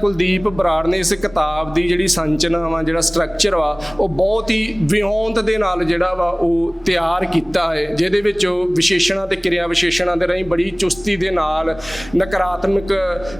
ਕੁਲਦੀਪ ਬਰਾੜ ਨੇ ਇਸ ਕਿਤਾਬ ਦੀ ਜਿਹੜੀ ਸੰਚਨਾ ਵਾ, ਜਿਹੜਾ ਸਟਰਕਚਰ ਵਾ, ਉਹ ਬਹੁਤ ਹੀ ਵਿਉਂਤ ਦੇ ਨਾਲ ਜਿਹੜਾ ਵਾ, ਉਹ ਤਿਆਰ ਕੀਤਾ ਹੈ। ਜਿਹਦੇ ਵਿੱਚ ਉਹ ਵਿਸ਼ੇਸ਼ਣਾਂ ਤੇ ਕਿਰਿਆ ਵਿਸ਼ੇਸ਼ਣਾਂ ਦੇ ਰਾਹੀਂ ਬੜੀ ਚੁਸਤੀ ਦੇ ਨਾਲ, ਨਕਾਰਾਤਮਕ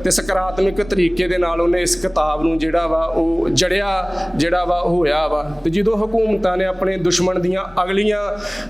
ਤੇ ਸਕਾਰਾਤਮਕ ਤਰੀਕੇ ਦੇ ਨਾਲ ਉਹਨੇ ਇਸ ਕਿਤਾਬ ਨੂੰ ਜਿਹੜਾ ਵਾ, ਉਹ ਜੜਿਆ, ਜਿਹੜਾ ਵਾ, ਹੋਇਆ ਵਾ। ਤੇ ਜਦੋਂ ਹਕੂਮਤਾਂ ਨੇ ਆਪਣੇ ਦੁਸ਼ਮਣ ਦੀਆਂ ਅਗਲੀਆਂ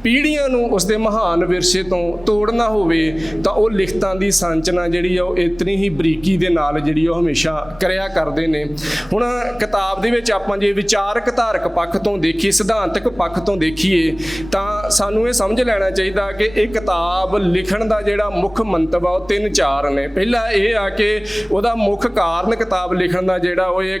ਪੀੜ੍ਹੀਆਂ ਨੂੰ ਉਸ ਦੇ ਮਹਾਨ ਵਿਰਸੇ ਤੋਂ ਤੋੜਨਾ ਹੋਵੇ, ਤਾਂ ਉਹ ਲਿਖਤਾਂ ਦੀ ਸੰਚਨਾ ਜਿਹੜੀ ਆ, ਉਹ ਇਤਨੀ ਹੀ ਬਰੀਕੀ ਦੇ ਨਾਲ ਜਿਹੜੀ ਉਹ ਹਮੇਸ਼ਾ ਕਰਿਆ ਕਰਦੇ ਨੇ। ਹੁਣ ਕਿਤਾਬ ਦੇ ਵਿੱਚ ਆਪਾਂ ਜੇ ਵਿਚਾਰਕ ਧਾਰਕ ਪੱਖ ਤੋਂ ਦੇਖੀਏ, ਸਿਧਾਂਤਕ ਪੱਖ ਤੋਂ ਦੇਖੀਏ, ਤਾਂ ਸਾਨੂੰ ਇਹ ਸਮਝ ਲੈਣਾ ਚਾਹੀਦਾ ਕਿ ਇਹ ਕਿਤਾਬ ਲਿਖਣ ਦਾ ਜਿਹੜਾ ਮੁੱਖ ਮੰਤਵ ਆ, ਉਹ ਤਿੰਨ ਚਾਰ ਨੇ। ਪਹਿਲਾ ਇਹ ਆ ਕਿ ਉਹਦਾ ਮੁੱਖ ਕਾਰਨ ਕਿਤਾਬ ਲਿਖਣ ਦਾ ਜਿਹੜਾ, ਉਹ ਇਹ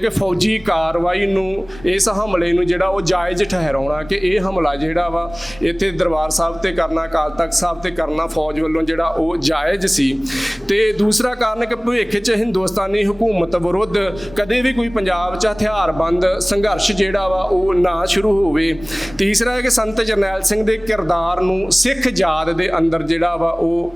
ਕਿ ਫੌਜੀ ਕਾਰਵਾਈ ਨੂੰ, ਇਸ ਹਮਲੇ ਨੂੰ ਜਿਹੜਾ, ਉਹ ਜਾਇਜ਼ ਠਹਿਰਾਉਣਾ ਕਿ ਇਹ ਹਮਲਾ ਜਿਹੜਾ ਵਾ, ਇੱਥੇ ਦਰਬਾਰ ਸਾਹਿਬ ਤੇ ਕਰਨਾ, ਅਕਾਲ ਤਖਤ ਸਾਹਿਬ ਤੇ ਕਰਨਾ, ਫੌਜ ਵੱਲੋਂ ਜਿਹੜਾ ਉਹ ਜਾਇਜ਼ ਸੀ। ਤੇ ਦੂਸਰਾ ਕਾਰਨ ਕਿ ਭਵਿੱਖ 'ਚ ਹਿੰਦੁਸਤਾਨੀ ਹਕੂਮਤ ਵਿਰੁੱਧ ਕਦੇ ਵੀ ਕੋਈ ਪੰਜਾਬ 'ਚ ਹਥਿਆਰਬੰਦ ਸੰਘਰਸ਼ ਜਿਹੜਾ ਵਾ ਉਹ ਨਾ ਸ਼ੁਰੂ ਹੋਵੇ। ਤੀਸਰਾ ਹੈ ਕਿ ਸੰਤ ਜਰਨੈਲ ਸਿੰਘ ਦੇ ਕਿਰਦਾਰ ਨੂੰ ਸਿੱਖ ਜਾਤ ਦੇ ਅੰਦਰ ਜਿਹੜਾ ਵਾ ਉਹ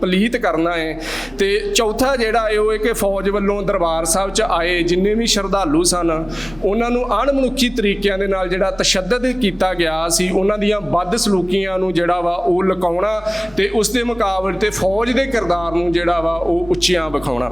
ਪਲੀਤ ਕਰਨਾ ਹੈ। ਤੇ ਚੌਥਾ ਜਿਹੜਾ ਹੈ ਉਹ ਕਿ ਫੌਜ ਵੱਲੋਂ ਦਰਬਾਰ ਸਾਹਿਬ 'ਚ ਆਏ ਜਿੰਨੇ ਵੀ ਸ਼ਰਧਾਲੂ ਸਨ, ਉਹਨਾਂ ਨੂੰ ਅਣਮਨੁੱਖੀ ਤਰੀਕਿਆਂ ਦੇ ਨਾਲ ਜਿਹੜਾ ਤਸ਼ੱਦਦ ਕੀਤਾ ਗਿਆ ਸੀ, ਉਹਨਾਂ ਦੀਆਂ ਬਦ ਸਲੂਕੀਆਂ ਨੂੰ ਜਿਹੜਾ ਵਾ ਉਹ ਲੁਕਾਉਣਾ ਤੇ ਉਸ ਦੇ ਮੁਕਾਬਲੇ ਤੇ ਫੌਜ ਦੇ ਕਿਰਦਾਰ ਨੂੰ ਜਿਹੜਾ ਵਾ ਉਹ ਉੱਚੀਆਂ ਵਿਖਾਉਣਾ।